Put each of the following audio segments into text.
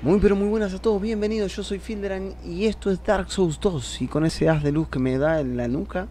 Muy pero muy buenas a todos, bienvenidos, yo soy Filderan y esto es Dark Souls 2 y con ese haz de luz que me da en la nuca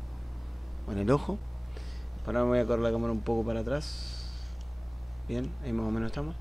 o en el ojo ahora me voy a correr la cámara un poco para atrás. Bien, ahí más o menos estamos.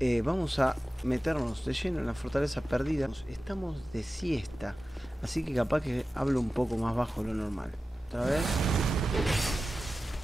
Eh, vamos a meternos de lleno en la fortaleza perdida. Estamos de siesta así que capaz que hablo un poco más bajo de lo normal. Otra vez.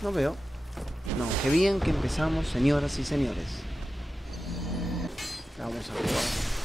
No veo. No, qué bien que empezamos señoras y señores. Vamos a jugar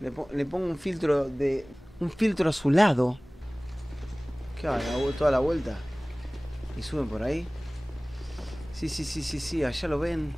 Le, pongo un filtro de. Un filtro azulado. ¿Qué va? Toda la vuelta. Y suben por ahí. Sí, sí, sí, sí, sí. Allá lo ven.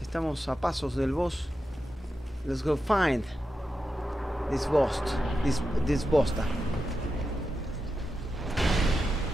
Estamos a pasos del boss. Let's go find this boss. This, this bosta.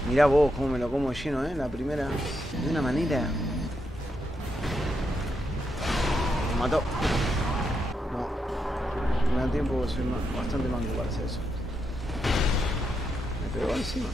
Mirá vos cómo me lo como lleno, ¿eh? La primera. De una manera. Me mató tiempo, soy bastante manco para eso. Me pegó encima.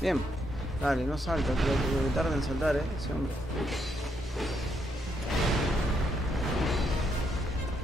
Bien, dale, no salta, que tarda en saltar, eh, ese hombre.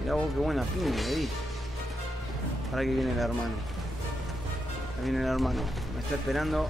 Mirá vos qué buena piña le di. Para que viene el hermano. Viene el hermano. Me está esperando.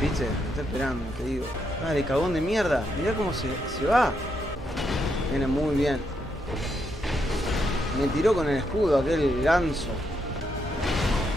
¿Viste? Me está esperando, te digo. Dale, cagón de mierda. Mirá cómo se, se va. Viene muy bien. Me tiró con el escudo aquel ganso.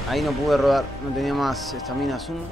Ahí no pude rodar. No tenía más estamina sumo.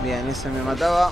Bien, ese me mataba.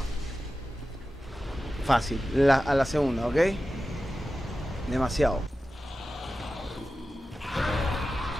Fácil. a la segunda, ¿ok? Demasiado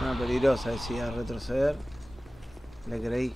una peligrosa, decía retroceder. Le creí.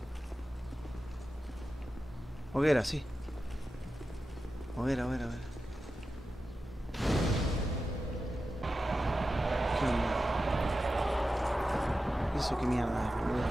Hoguera, sí. Hoguera, hoguera, hoguera. ¿Qué onda? ¿Eso qué mierda es, boludo?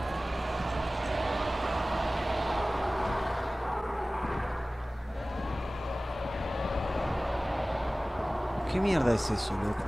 ¿Qué mierda es eso, loco?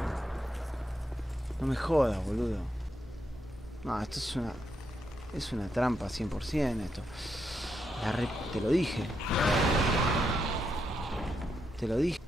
No me jodas, boludo. No, esto es una... Es una trampa 100% esto. te lo dije. Te lo dije.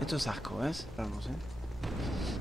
Esto es asco, ¿ves? Vamos, ¿eh?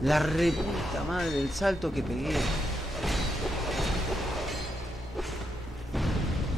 La reputa madre del salto que pegué.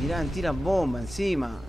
Mirá, tiran bomba encima.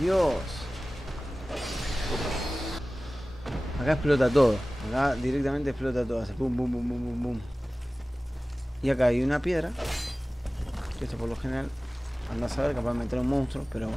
Dios. Acá explota todo. Acá directamente explota todo. Hace pum, pum, pum, pum, pum, Y acá hay una piedra. esto por lo general anda a saber, capaz de meter un monstruo, pero...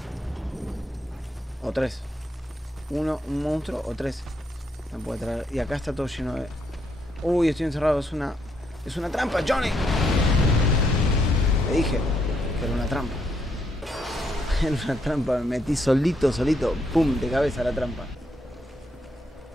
O tres. Uno, un monstruo o tres. No puede traer. Y acá está todo lleno de... Uy, estoy encerrado. Es una... Es una trampa, Johnny. Le dije que era una trampa. Era una trampa. Me metí solito, solito. Pum, de cabeza la trampa.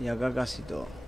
Y acá casi todo.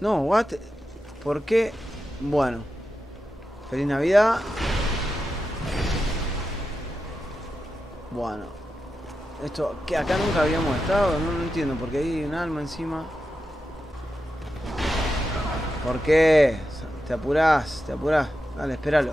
No, what? ¿Por qué? Bueno. Feliz Navidad. Bueno. Esto, que acá nunca habíamos estado, no, no entiendo, porque hay un alma encima. ¿Por qué? Te apurás, te apurás. Dale, espéralo.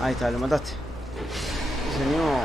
Ahí está, lo mataste. señor.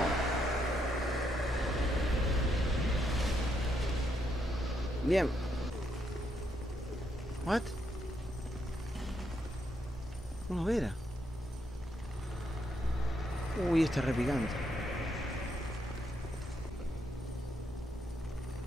Bien. What? Una vera. Uy, este es repicante.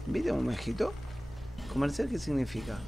¿Viste un mejito? ¿Comercial qué significa?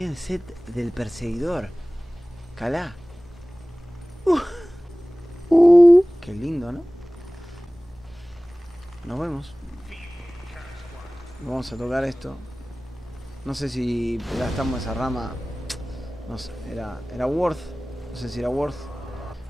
El set del perseguidor. Calá. Uh. Uh. Qué lindo, ¿no? Nos vemos. Vamos a tocar esto. No sé si gastamos esa rama. No sé, era, era Worth. No sé si era Worth.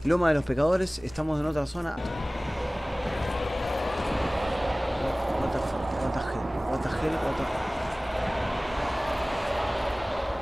Loma de los Pecadores, estamos en otra zona.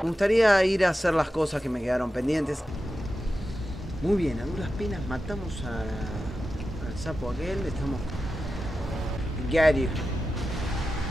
Me gustaría ir a hacer las cosas que me quedaron pendientes. Muy bien, a duras penas matamos a, al sapo aquel. Estamos you.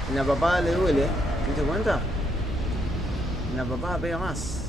En la papada le duele, ¿te diste cuenta? La papada pega más.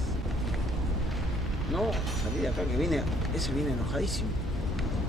No, salí de acá que viene. Ese viene enojadísimo.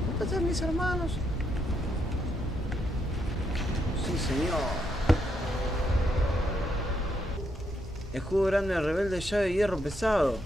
¿Dónde están mis hermanos? Sí, señor. Escudo grande rebelde, llave de hierro pesado.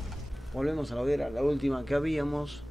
Volvemos a la hoguera, la última que habíamos.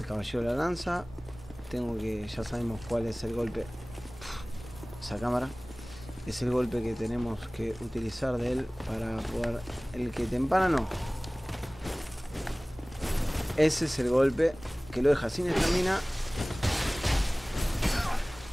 El caballero de la lanza. Tengo que, ya sabemos cuál es el golpe. Esa cámara. Es el golpe que tenemos que utilizar de él para poder... El que te empana no. Ese es el golpe que lo deja sin estamina.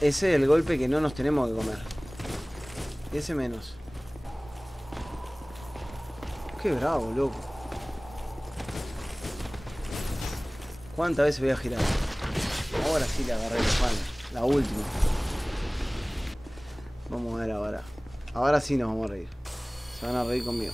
Ese es el golpe que no nos tenemos que comer. Ese menos. Qué bravo, loco. ¿Cuántas veces voy a girar? Ahora sí le agarré la mano. La última. Vamos a ver ahora. Ahora sí nos vamos a reír. Se van a reír conmigo.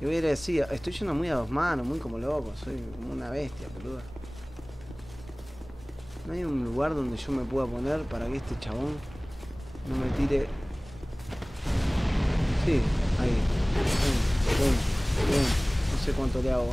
Y voy a decir, estoy yendo muy a dos manos, muy como loco. Soy como una bestia, peluda. No hay un lugar donde yo me pueda poner para que este chabón no me tire. Sí, ahí. No sé cuánto le hago.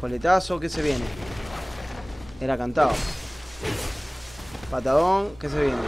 Coletazo, ¿qué se viene? Era cantado. Patadón, ¿qué se viene?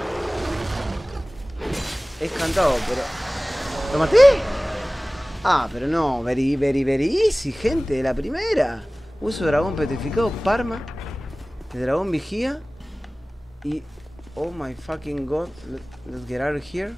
Es cantado, pero... ¿Lo maté? Ah, pero no, very, very, very easy, gente, la primera. Uso dragón petrificado, Parma. De dragón vigía. Y... Oh my fucking god. Let's get out of here.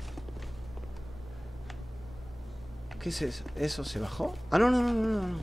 ¿Qué es eso? ¿Eso se bajó? Ah, no, no, no, no, no.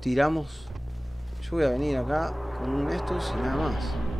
Tiramos. Yo voy a venir acá con un estos y nada más.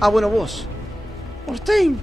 Ah, bueno, vos. Orstein,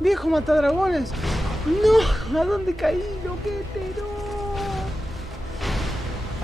viejo matadragones. No, ¿a dónde caí, loquete?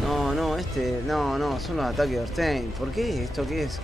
No. No, no, este. No, no, son los ataques de Orstein. ¿Por qué? ¿Esto qué es?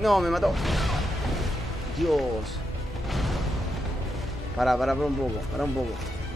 No, me mató. Dios. Para, para, para un poco, para un poco.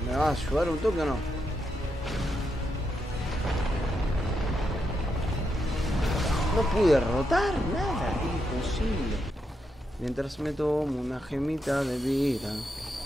¿Me va a ayudar un toque o no? No pude derrotar nada, imposible. Mientras me tomo una gemita de vida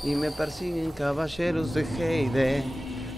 y me persiguen caballeros de Heide.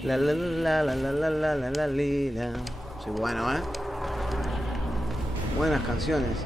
La la la la la la la la la la Soy bueno, ¿eh? Buenas canciones.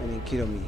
Vení, quiero mi.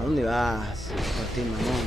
¿A dónde vas? Martín Mamón.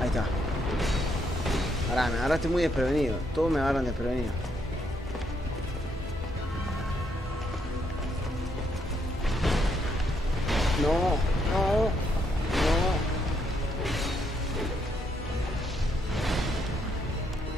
Ahí está. Pará, me agarraste muy desprevenido. Todos me agarran desprevenido. No, no, no.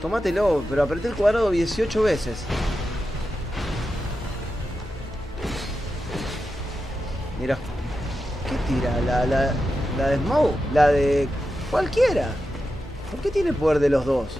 Tómatelo, pero apreté el cuadrado 18 veces. Mira. ¿Qué tira? La, la, la de Smoke. La de cualquiera. ¿Por qué tiene poder de los dos?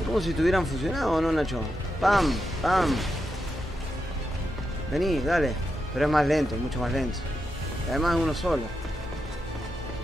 Es como si estuvieran fusionados, ¿no, Nacho? Pam, pam. Vení, dale. Pero es más lento, mucho más lento. Además es uno solo.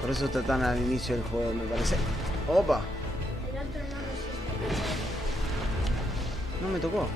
Por eso está tan al inicio del juego, me parece. ¡Opa! No me tocó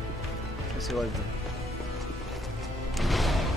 ese golpe.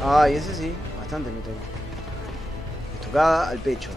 Ay, ese sí, bastante me tocó. Estocada al pecho.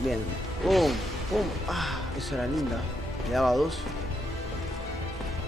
Bien. ¡Pum! ¡Pum! ¡Ah! Eso era linda. Le daba dos.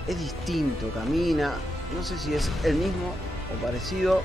Es distinto, camina. No sé si es el mismo o parecido.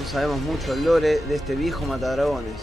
No sabemos mucho el lore de este viejo matadragones.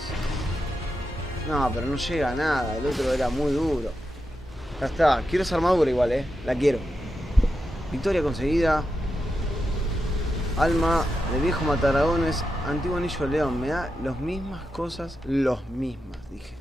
No, pero no llega a nada. El otro era muy duro. Ya está. Quiero esa armadura igual, eh. La quiero. Victoria conseguida. Alma de viejo matadragones. Antiguo anillo león. Me da las mismas cosas. Los mismas, dije.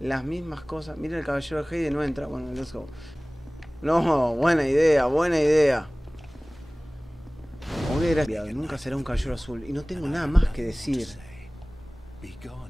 Las mismas cosas. Mira el caballero de Heide no entra. Bueno, let's go. No, buena idea, buena idea. Nunca será un caballero azul. Y no tengo nada más que decir.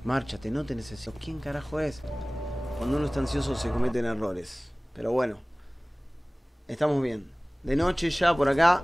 Márchate, no te necesito. ¿Quién carajo es? Cuando uno está ansioso se cometen errores. Pero bueno. Estamos bien. De noche ya por acá.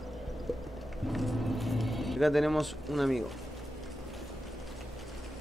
Acá tenemos un amigo.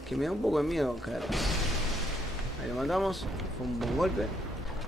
Que me da un poco de miedo, claro. Ahí lo matamos. Fue un buen golpe.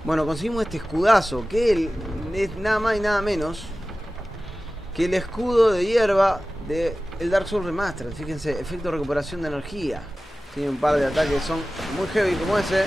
Bueno, conseguimos este escudazo, que es nada más y nada menos que el escudo de hierba de el Dark Souls Remastered. Fíjense, efecto de recuperación de energía. Tiene un par de ataques que son muy heavy como ese.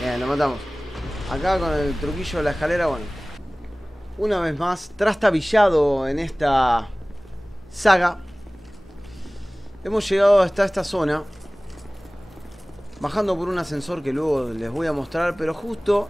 Bien, lo matamos. Acá con el truquillo de la escalera, bueno. Una vez más, trastabillado en esta saga. Hemos llegado hasta esta zona. Bajando por un ascensor que luego les voy a mostrar. Pero justo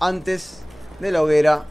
antes de la hoguera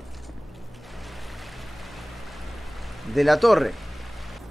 de la torre.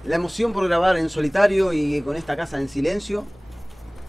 La emoción por grabar en solitario y con esta casa en silencio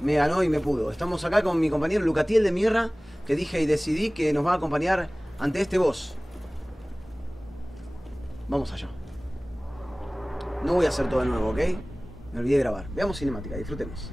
me ganó y me pudo. Estamos acá con mi compañero Lucatiel de Mierra, que dije y decidí que nos va a acompañar ante este boss. Vamos allá. No voy a hacer todo de nuevo, ¿ok? Me olvidé de grabar. Veamos cinemática, disfrutemos.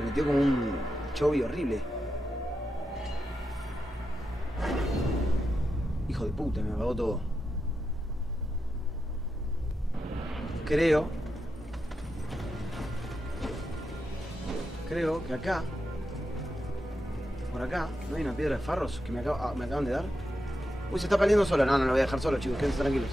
Se me metió como un chovi horrible. Hijo de puta, me apagó todo. Creo. Creo que acá. Por acá. ¿No hay una piedra de farros que me, ah, acaban de dar? Uy, se está peleando sola. No, no, lo voy a dejar solo, chicos. Quédense tranquilos.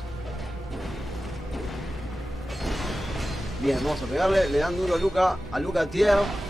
Bien, vamos a pegarle. Le dan duro a Luca. A Luca Tier.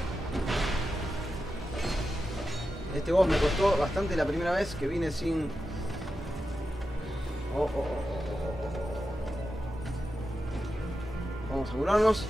Este boss me costó bastante la primera vez que vine sin... Oh, oh, oh. Vamos a curarnos.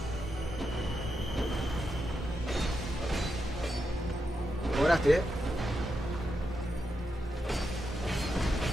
Lograste, eh.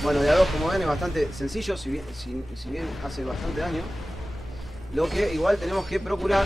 Bueno, de a dos, como ven, es bastante sencillo, si bien, hace bastante daño. Lo que igual tenemos que procurar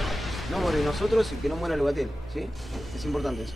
no morir nosotros y que no muera el Lugatel, ¿sí? Es importante eso.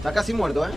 Está casi muerto, ¿eh?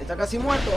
Está casi muerto.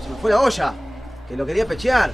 Se me fue la olla. Que lo quería pechear.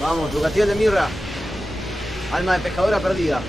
Vamos, Lucatiel de Mirra. Alma de pescadora perdida.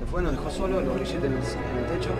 Se fue, nos dejó solo los grilletes en en el techo.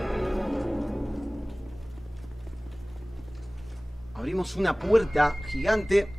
Abrimos una puerta gigante.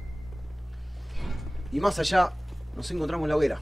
Y más allá nos encontramos la hoguera.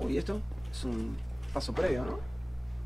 Uy, ¿esto? Es un paso previo, ¿no?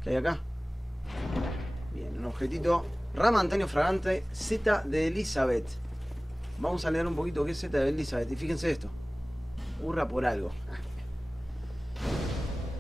¿Qué hay acá? Bien, un objetito. Rama Antonio Fragante, Z de Elizabeth. Vamos a leer un poquito qué es Z de Elizabeth. Y fíjense esto. Hurra por algo.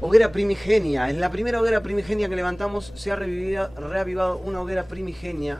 Hoguera primigenia. En la primera hoguera primigenia que levantamos se ha revivido- reavivado una hoguera primigenia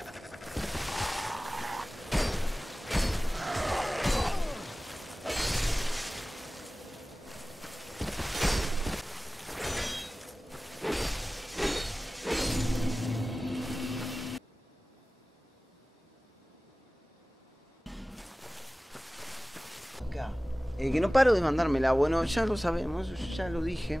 Eh, que no paro de mandármela. Bueno, ya lo sabemos, ya lo dije.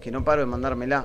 Que no paro de mandármela.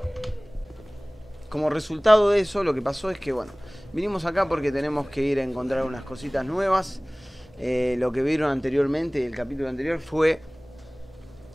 Como resultado de eso, lo que pasó es que, bueno, vinimos acá porque tenemos que ir a encontrar unas cositas nuevas. Eh, lo que vieron anteriormente, el capítulo anterior, fue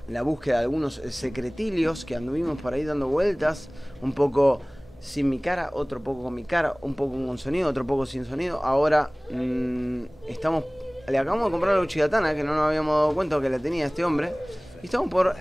la búsqueda de algunos secretilios que anduvimos por ahí dando vueltas. Un poco sin mi cara, otro poco con mi cara, un poco con sonido, otro poco sin sonido. Ahora mmm, estamos. Le acabamos de comprar la Uchigatana, que no nos habíamos dado cuenta que la tenía este hombre. Y estamos por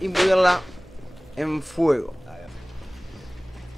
imbuirla en fuego.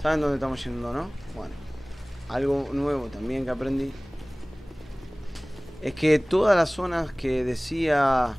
¿Saben dónde estamos yendo, no? Bueno, algo nuevo también que aprendí. Es que todas las zonas que decía,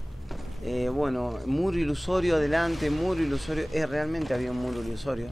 eh, bueno, muro ilusorio adelante, muro ilusorio, eh, realmente había un muro ilusorio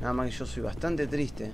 Nada más que yo soy bastante triste.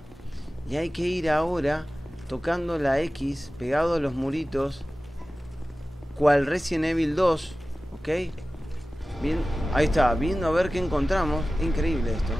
Y hay que ir ahora tocando la X pegado a los muritos. Cual Resident Evil 2. ¿Ok? Bien, ahí está, viendo a ver qué encontramos. Increíble esto.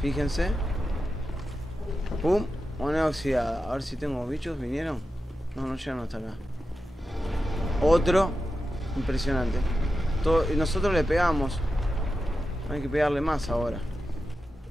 Fíjense. Pum. Moneda oxidada. A ver si tengo bichos. ¿Vinieron? No, no llegaron hasta acá. Otro. Impresionante. Todo, nosotros le pegamos. Hay que pegarle más ahora.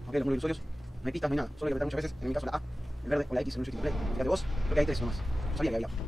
Ok, los usuarios, no hay pistas, no hay nada. Solo hay que apretar muchas veces, en mi caso la A, el verde o la X en un play. Fíjate vos, creo que hay tres nomás. No sabía que había.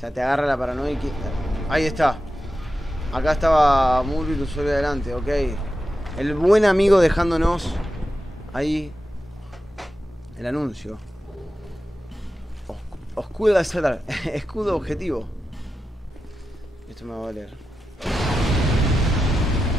Sea, te agarra la paranoia. Ahí está. Acá estaba Muro usuario adelante, ok. El buen amigo dejándonos ahí el anuncio. Oscudo escudo objetivo. Esto me va a valer.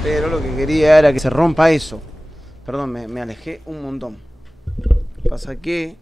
Pero lo que quería era que se rompa eso. Perdón, me, alejé un montón. Pasa que...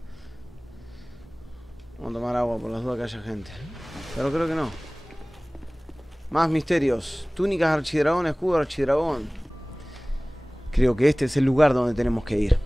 Vamos a tomar agua por las dudas que haya gente. Pero creo que no. Más misterios. Túnicas archidragón, escudo archidragón. Creo que este es el lugar donde tenemos que ir.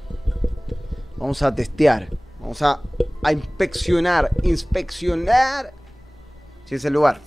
Vamos a testear. Vamos a, a inspeccionar. Inspeccionar. Si es el lugar.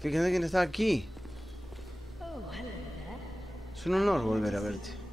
Fíjense quién está aquí. Es un honor volver a verte.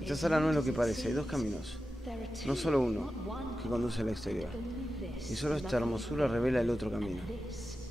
Esta sala no es lo que parece, hay dos caminos. No solo uno, que conduce al exterior. Y solo esta hermosura revela el otro camino.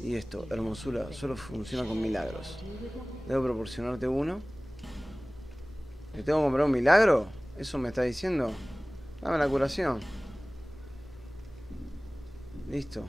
Y esto, hermosura, solo funciona con milagros. ¿Debo proporcionarte uno? ¿Le tengo que comprar un milagro? ¿Eso me está diciendo? Dame la curación. Listo.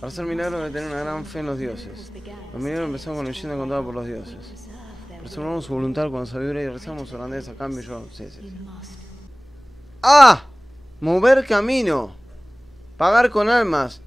Para hacer milagros de tener una gran fe en los dioses. Los milagros empezaron con leyenda contada por los dioses. Reservamos su voluntad con sabiduría y rezamos holandés a cambio yo. Sí, sí, ¡Ah! Mover camino. Pagar con almas.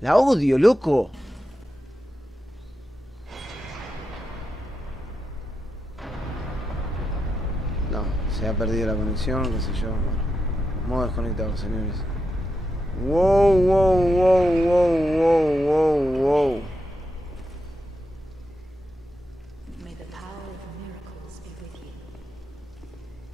La odio, loco. No, se ha perdido la conexión, qué sé yo. modo desconectado, señores. Wow, wow, wow, wow, wow, wow, wow.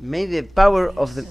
May the power of the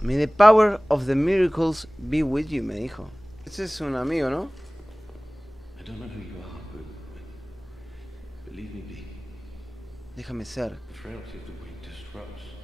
May the power of the miracles be with you, me dijo. Ese es un amigo, ¿no? I don't know who you are, but, leave me be. Déjame ser. The frailty of the weak disrupts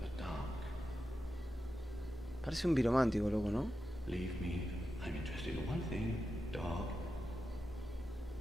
the dark. Parece un viromántico, loco, ¿no? Leave me. I'm interested in one thing, dog.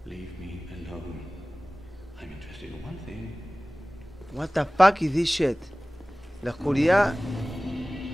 Leave me alone. I'm interested in one thing. What the fuck is this shit? La oscuridad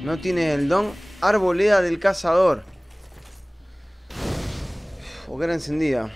no tiene el don arboleda del cazador. Hoguera encendida.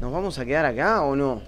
¿Nos vamos a quedar acá o no?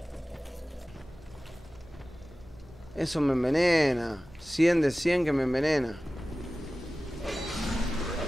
Eso me envenena. 100 de 100 que me envenena.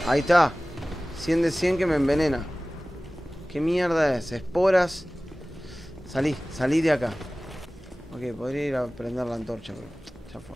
Ahí está. 100 de 100 que me envenena. ¿Qué mierda es? Esporas. Salí, salí de acá. Ok, podría ir a prender la antorcha, pero ya fue.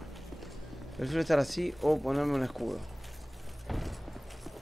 Prefiero estar así o ponerme un escudo.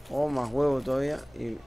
O más huevo todavía y...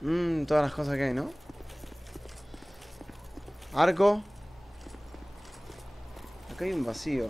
Mmm, todas las cosas que hay, ¿no? Arco. Acá hay un vacío.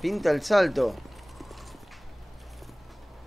Pinta el salto.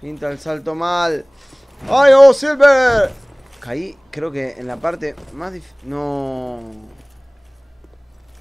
Pinta el salto mal. ¡Ay, oh, Silver! Caí, creo que en la parte más difícil. No.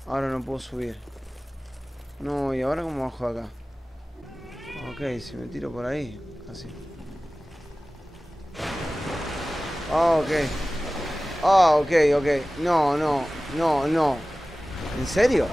Ahora no puedo subir. No, ¿y ahora cómo bajo acá? Ok, si me tiro por ahí, así. Ah, ok. Ah, ok, ok. No, no, no, no. ¿En serio?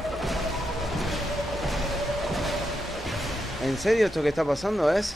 ¿En serio esto que está pasando es?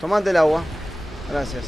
Tomate el agua. Gracias.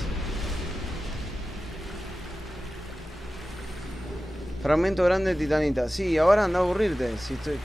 Fragmento grande de titanita. Sí, ahora anda a aburrirte. Si estoy...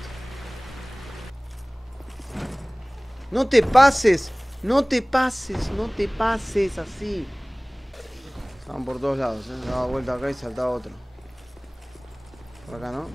No te pases. No te pases. No te pases así. Estaban por todos lados. ¿eh? Daba vuelta acá y saltaba otro. Por acá, ¿no?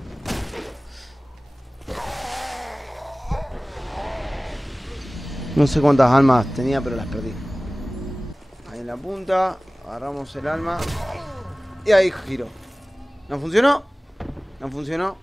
No sé cuántas almas tenía, pero las perdí. La punta. Agarramos el alma. Y ahí giro. ¿No funcionó? No funcionó.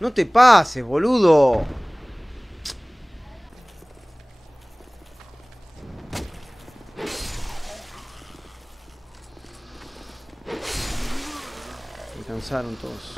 No te pases, boludo. Se cansaron todos.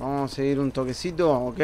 Vamos a seguir un toquecito, ¿ok?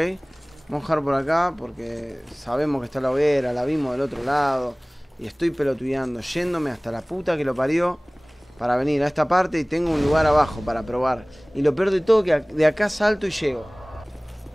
Vamos a dejar por acá porque sabemos que está la hoguera, la vimos del otro lado. Y estoy pelotudeando, yéndome hasta la puta que lo parió para venir a esta parte y tengo un lugar abajo para probar. Y lo peor de todo que de acá salto y llego.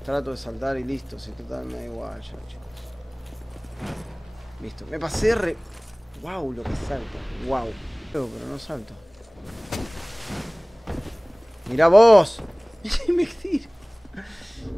Trato de saltar y listo, si total me da igual ya. Listo, me pasé re... Wow, lo que salto. Wow. Pero, no salto. Mira vos. Me tiro.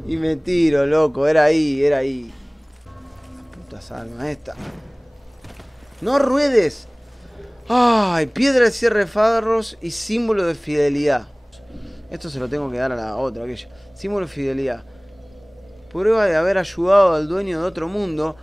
Y me tiro, loco. Era ahí, era ahí. La puta salma esta. No ruedes. Ay, piedra de cierre de farros y símbolo de fidelidad. Esto se lo tengo que dar a la otra, aquella. Símbolo de fidelidad. Prueba de haber ayudado al dueño de otro mundo.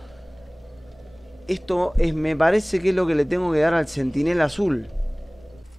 Esto es, me parece que es lo que le tengo que dar al centinela azul.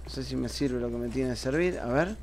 No sé si me sirve lo que me tiene que servir. A ver.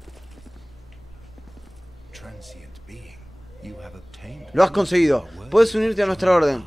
Lo has conseguido. Puedes unirte a nuestra orden.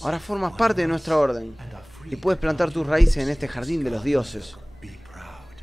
Ahora formas parte de nuestra orden. Y puedes plantar tus raíces en este jardín de los dioses.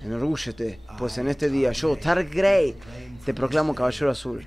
Enorgúllete, pues en este día yo, Tark Grey, te proclamo caballero azul.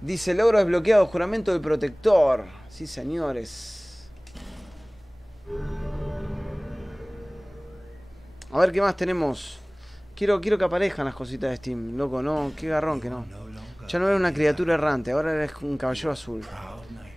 Dice, logro desbloqueado, juramento del protector. Sí, señores. A ver qué más tenemos. Quiero, quiero que aparezcan las cositas de Steam, loco, no, qué garrón que no. Ya no eres una criatura errante, ahora eres un caballero azul.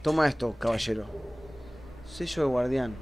Toma esto, caballero. Sello de guardián.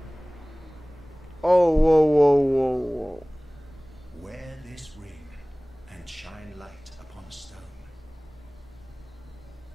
Oh, wow, wow, wow, wow.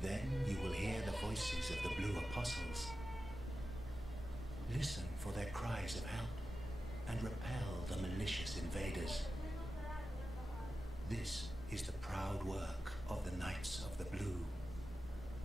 Then you will hear the voices of the blue apostles. Listen for their cries of help and repel the malicious invaders. This is the proud work of the Knights of the Blue.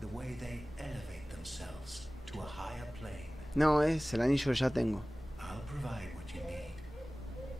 The way they elevate themselves to a higher plane. No, es el anillo que ya tengo. I'll provide what you need.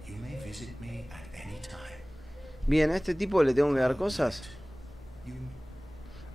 You may visit me at any time. Bien, a este tipo le tengo que dar cosas.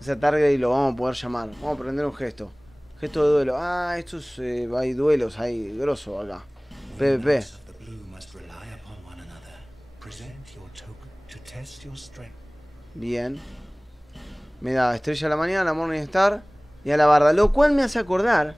O sea, Target lo vamos a poder llamar. Vamos a aprender un gesto. Gesto de duelo. Ah, estos eh, hay duelos ahí, grosso acá. PvP. Bien. Me da Estrella de la Mañana, Morning Star y a la barda. Lo cual me hace acordar.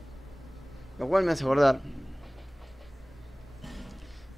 Lo cual me hace acordar.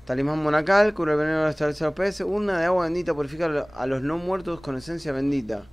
Talismán monacal, cubre el veneno de los peces. Una de agua bendita purifica a los no muertos con esencia bendita.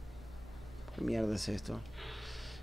¿Qué mierda es esto?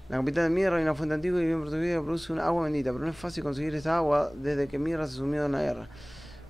La capital de Mirra hay una fuente antigua y bien protegida produce una agua bendita, pero no es fácil conseguir esta agua desde que Mirra se sumió en la guerra.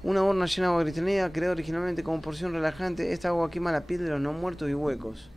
Una urna llena de agua cristalina, creada originalmente como porción relajante, esta agua quema la piel de los no muertos y huecos.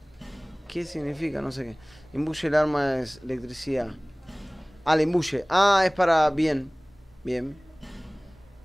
¿Qué significa? No sé qué. Imbuye el arma de electricidad. Ah, la imbuye. Ah, es para... Bien. Bien.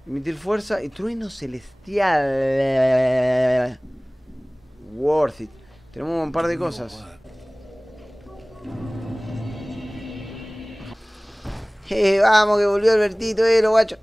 Emitir fuerza y trueno celestial. Worth it. Tenemos un par de cosas. Eh, vamos, que volvió Albertito, eh, lo guacho.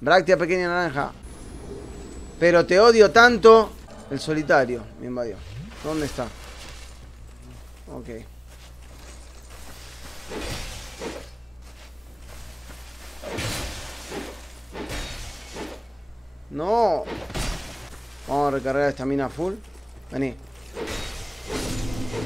Bractia pequeña naranja. Pero te odio tanto. El solitario me invadió. ¿Dónde está? Ok. No. Vamos a recargar esta mina full. Vení.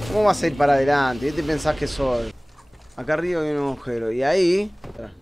¿Cómo vas a ir para adelante? ¿Qué te pensás que soy? Acá arriba hay un agujero. Y ahí...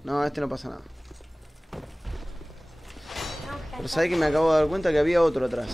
No, este no pasa nada. Pero sabés que me acabo de dar cuenta que había otro atrás.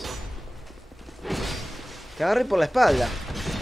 Te agarré por la espalda.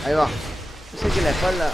Ahí va. No sé que la espalda...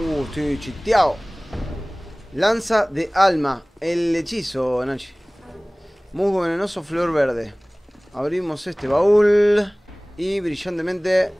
Uh, estoy chiteado. Lanza de alma. El hechizo, Nachi. Musgo venenoso, flor verde. Abrimos este baúl. Y brillantemente...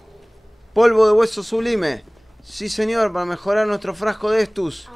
Polvo de hueso sublime. Sí, señor, para mejorar nuestro frasco de estus.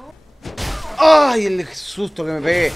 ¡Ay! El susto que me pegué.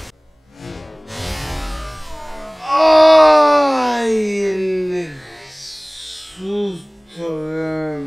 ¡Ay! El susto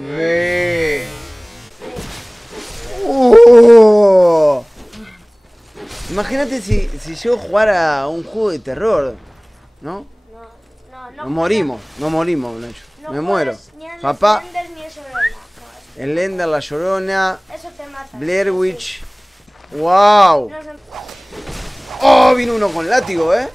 pegué. ¡Uh! Imagínate si, si yo jugara un juego de terror, ¿no? No, no, no. Nos morimos, no morimos, no me muero. ni Papá, ni. No, el Ender, la Llorona, eso te mata. Blair Witch. ¡Wow! No sé- ¡Oh! Vino uno con látigo, ¿eh?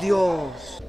Dios.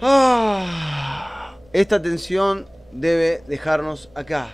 Ah. Esta tensión debe dejarnos acá.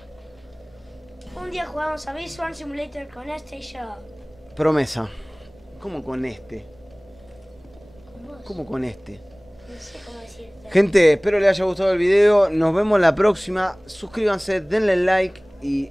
Un día jugamos a Visual Simulator con este y yo. Promesa. ¿Cómo con este? ¿Cómo con este? No sé cómo decirte. Gente, espero les haya gustado el video. Nos vemos la próxima. Suscríbanse, denle like y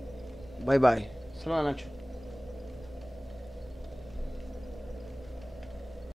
bye bye. Saludos Nacho.